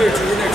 We're doing it.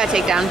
He got takedown.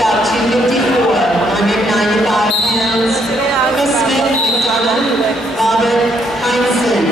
About 254, 195 pounds. Yeah, Chris Smith, bad one. Robert Heinzen.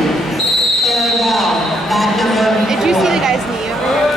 Farewell, bat number Did you see the guy's knee over here?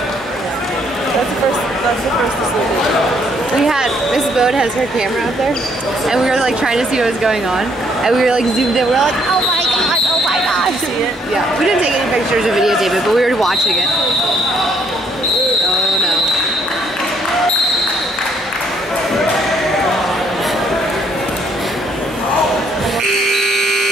That's the first, that's the first decision. We had Miss Bode has her camera out there, and we were like trying to see what was going on, and we were like zoomed in. We were like, oh my god, oh my god. See it? Yeah, we didn't take any pictures or videotape it, but we were watching it.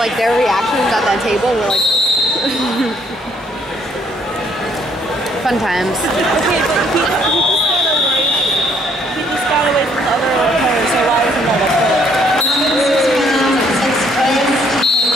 Like their reactions at that table. We're like, fun times. Okay, but he, he just got away. He just got away from the other player, so why wasn't that a player? Six pounds in sixth place.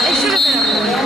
It should have been a point.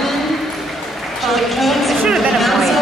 Charlie It should have been a point.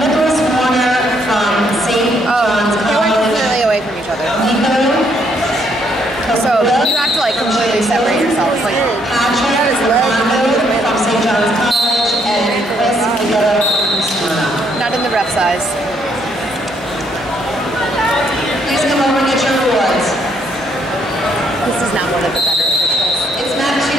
Nicholas Warner from St. Oh, John's they were completely away from each other. So you have to like completely separate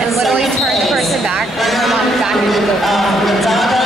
and literally turned the person back, and her mom back into the